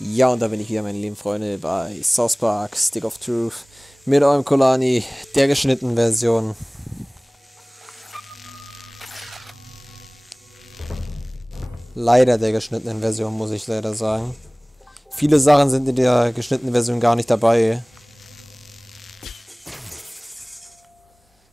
Ja, und da bin ich wieder, meine lieben Freunde, bei South Park Stick of Truth mit eurem Kolani, der geschnittenen Version. Leider der geschnittenen Version, muss ich leider sagen. Viele Sachen sind in der geschnittenen Version gar nicht dabei.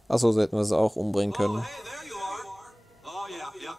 Achso, so hätten wir sie auch umbringen können.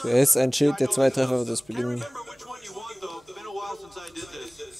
Du erhältst ein Schild, der zwei Treffer wird das Beginn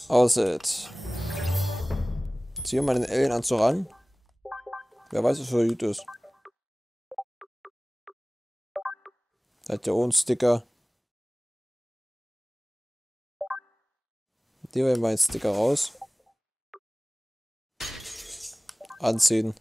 aussieht. Zieh mal den Alienanzug an. Wer weiß, was für gut ist. Da hat ja auch einen Sticker. Nehmen wir mal einen Sticker raus. Anziehen.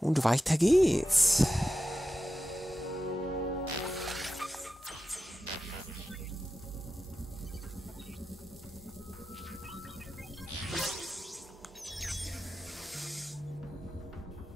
Und weiter geht's.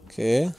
Okay.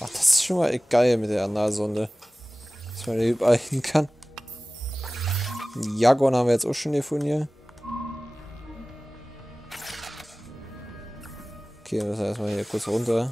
Ach, das ist schon mal geil mit der Analsonde. Dass man überall hin kann. Jaguar haben wir jetzt auch schon gefunden hier. Okay, wir müssen erstmal hier kurz runter.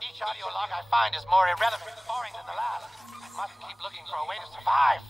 Each audio log I find is more irrelevant and boring than the last. Must keep looking for a way to survive.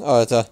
Alter.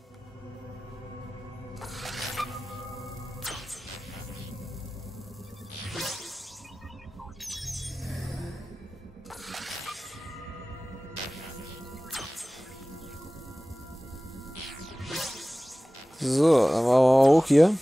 So, dann machen wir hier.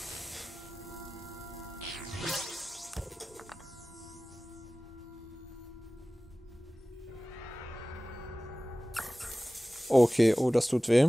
Okay, oh, das tut weh.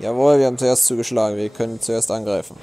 Jawohl, wir haben zuerst zugeschlagen. Wir können zuerst angreifen.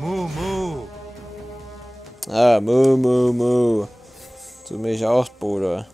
Mu, mu. Ah, mu, mu, mu. Du mich auch, Bruder.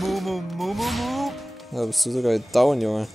Mu, mu, mu, mu, mu. Da bist du sogar down, Junge.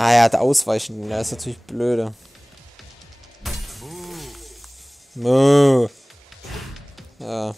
Ah, er hat ausweichen. Das ist natürlich blöde. Mu. Ja.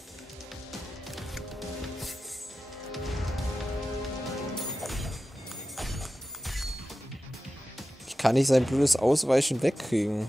Ich kann nicht sein blödes Ausweichen wegkriegen.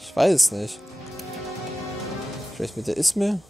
Ich weiß es nicht. Vielleicht mit der Isme?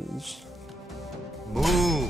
Nicht. mu.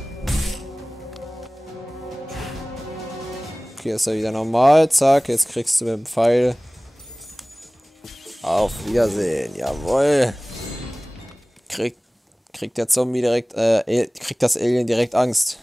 Okay, ist er wieder normal. Zack, jetzt kriegst du mit dem Pfeil. Auf Wiedersehen, jawohl. Krieg, kriegt der Zombie direkt, äh, kriegt das Alien direkt Angst.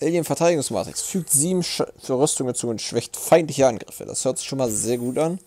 Alien Verteidigungsmatrix fügt 7 Sch für Rüstungen zu und schwächt feindliche Angriffe. Das hört sich schon mal sehr gut an.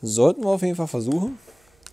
Sollten wir auf jeden Fall versuchen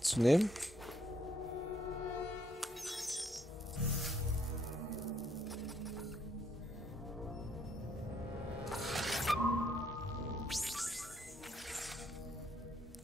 zu nehmen.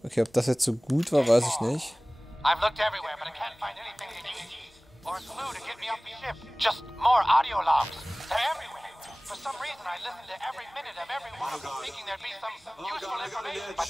Okay, ob das jetzt so gut war, weiß ich nicht. I've looked everywhere, but I can't find anything to use. or a clue to get me off the ship. Just more audio logs. They're everywhere. For some reason, I listened to every minute of every one of them, thinking there'd be some useful information, but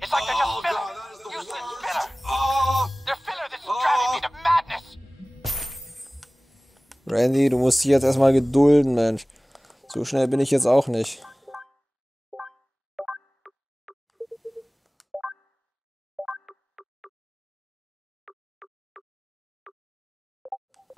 it's like they're just filler. Useless filler. They're filler. This is driving me to madness. Randy, du musst dich jetzt erstmal gedulden, Mensch. So schnell bin ich jetzt auch nicht.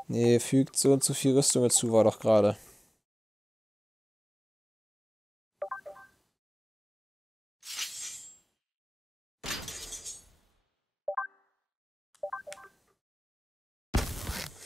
Nee, fügt so und zu viel Rüstung dazu, war doch gerade.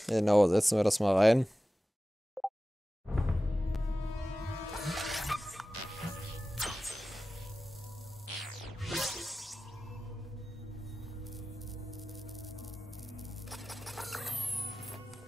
Genau, setzen wir das mal rein.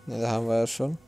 Ne, da haben wir ja schon.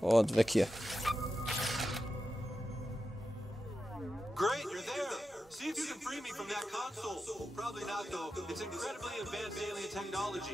Und weg hier.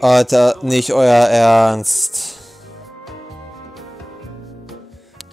Alter, nicht euer Ernst.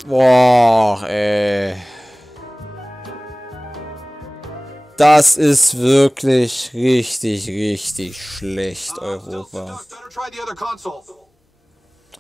Boah, ey. Das ist wirklich richtig, richtig schlecht, Uh, Europa.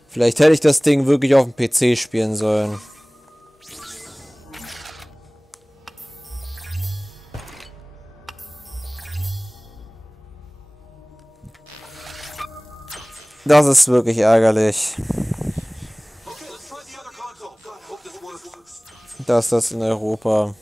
Vielleicht hätte ich das Ding wirklich auf dem PC spielen sollen. Das ist wirklich ärgerlich, dass das in Europa,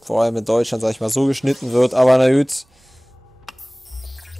vor allem in Deutschland, sag ich mal, so geschnitten wird. Aber na gut.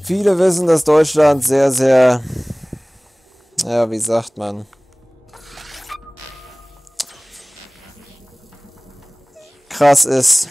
Viele wissen, dass Deutschland sehr, sehr, ja, wie sagt man, krass ist.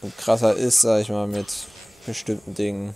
Und krasser ist, sag ich mal, mit bestimmten Dingen.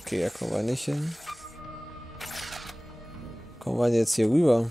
Okay, da kommen wir nicht hin. Kommen wir jetzt hier rüber?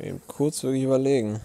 Eben kurz wirklich überlegen.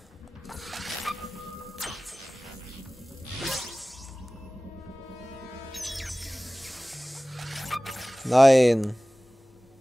Nein.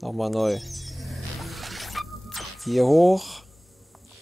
Nochmal neu. Hier hoch.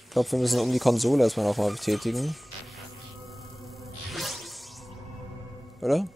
Ich glaube, wir müssen um die Konsole erstmal nochmal betätigen. Oder?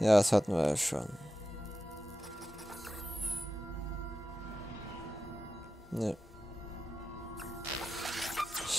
Ja, das hatten wir ja schon. Ne.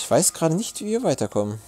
Ich weiß gerade nicht, wie wir weiterkommen.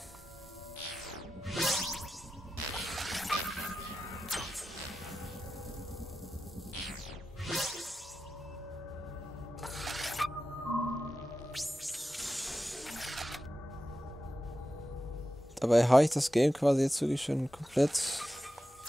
Dabei habe ich das Game quasi jetzt wirklich schon komplett,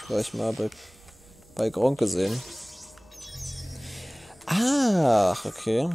sag mal, bei, bei Gronk gesehen. Ach, okay.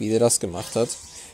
Wie der das gemacht hat.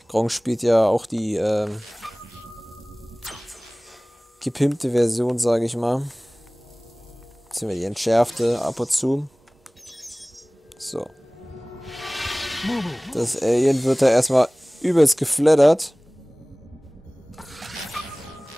Gronk spielt ja auch die ähm, gepimpte Version, sage ich mal. Beziehungsweise die entschärfte ab und zu. So. Das Alien wird da erstmal übelst geflattert.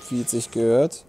Wie es sich gehört.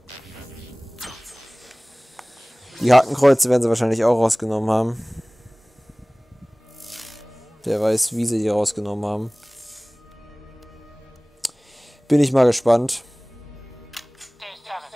Die Hakenkreuze werden sie wahrscheinlich auch rausgenommen haben. Wer weiß, wie sie die rausgenommen haben. Bin ich mal gespannt. Day seven.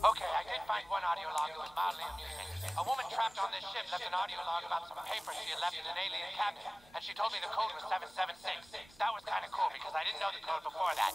Okay, I did find one audio log that was mildly amusing. A woman trapped on this ship left an audio log about some papers she had left in an alien cabinet, and she told me the code was 776. That was kind of cool because I didn't know the code before that.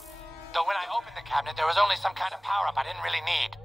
Though when I opened the cabinet, there was only some kind of power up I didn't really need.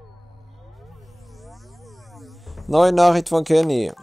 Neue Nachricht von Kenny.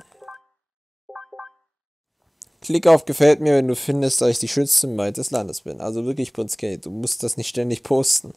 Klick auf Gefällt mir, wenn du findest, dass ich die schönste Maid des Landes bin. Also wirklich, Kenny, du musst das nicht ständig posten.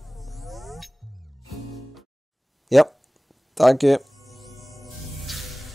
ja, danke.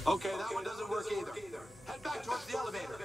Okay, that one doesn't work either. Head back towards the elevator.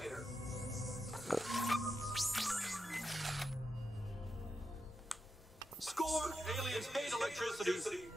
Score! Aliens hate electricity.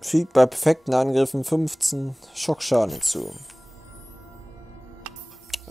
Fügt bei perfekten Angriffen 15 Schockschaden hinzu.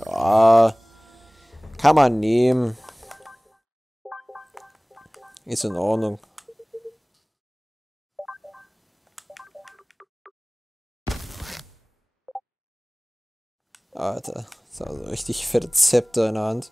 Ja, kann man nehmen. Ist in Ordnung. Alter, ist also richtig fette Zepter in der Hand.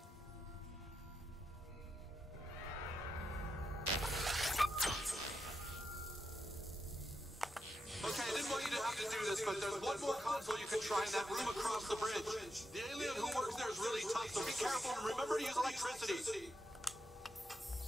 But there's one more console you can try in that room across the bridge. The alien who works there is really tough, so be careful and remember to use electricity.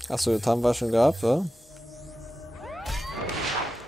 Achso, das haben wir schon gehabt, wa?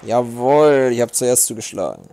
Jawohl, ich habe zuerst zugeschlagen.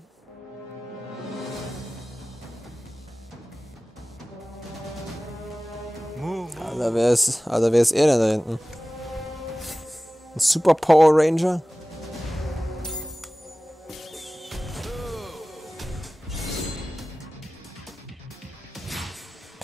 Alter, wer ist, Alter, wer ist er denn da hinten? Ein Super Power Ranger?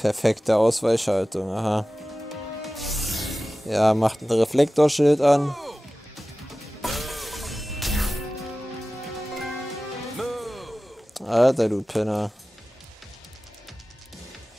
Perfekte Ausweichhaltung, aha. Ja, macht ein Reflektorschild an. Alter, du Penner.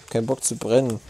Keinen Bock zu brennen.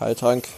Heiltrank.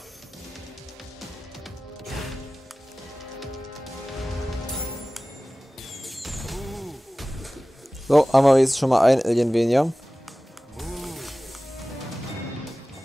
So, haben wir jetzt schon mal ein Alien weniger.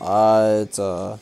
Alter.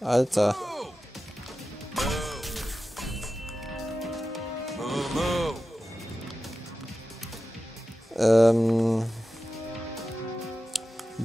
Alter. Ähm,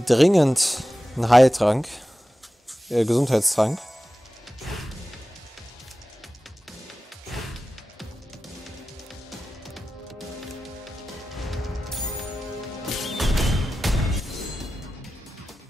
dringend ein Heiltrank. Äh, Gesundheitstrank.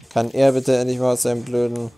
Kann er bitte endlich mal aus seinem blöden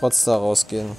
Rotz da rausgehen?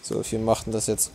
So viel macht denn das jetzt?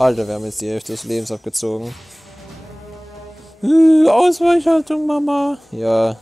Alter, wir haben jetzt die Hälfte des Lebens abgezogen. Äh, Ausweichhaltung, Mama. Ja.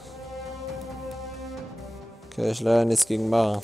Kann ich leider nichts gegen machen.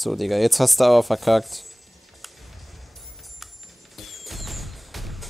So, Digga, jetzt hast du aber verkackt.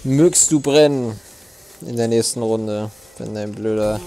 Mögst du brennen in der nächsten Runde, wenn dein blöder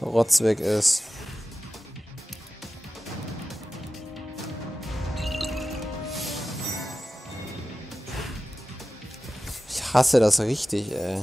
Rotz weg ist. Ich hasse das richtig, ey.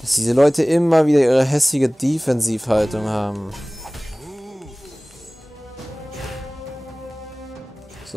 Dass diese Leute immer wieder ihre hässliche Defensivhaltung haben.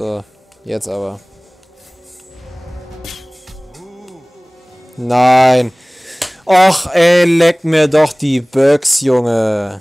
So, jetzt aber. Nein. Och, ey, leck mir doch die Böcks, Junge.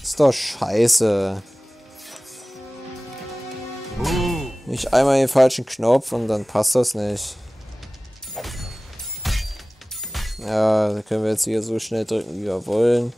Ist doch scheiße. Nicht einmal den falschen Knopf und dann passt das nicht. Ja, können wir jetzt hier so schnell drücken, wie wir wollen.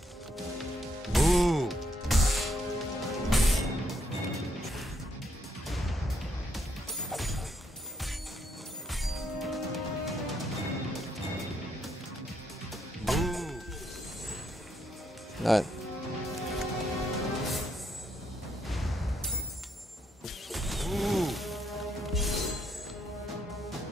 Nein.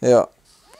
Ja.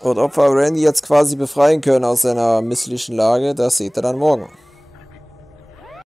Und ob wir Randy jetzt quasi befreien können aus seiner misslichen Lage, das seht ihr dann morgen.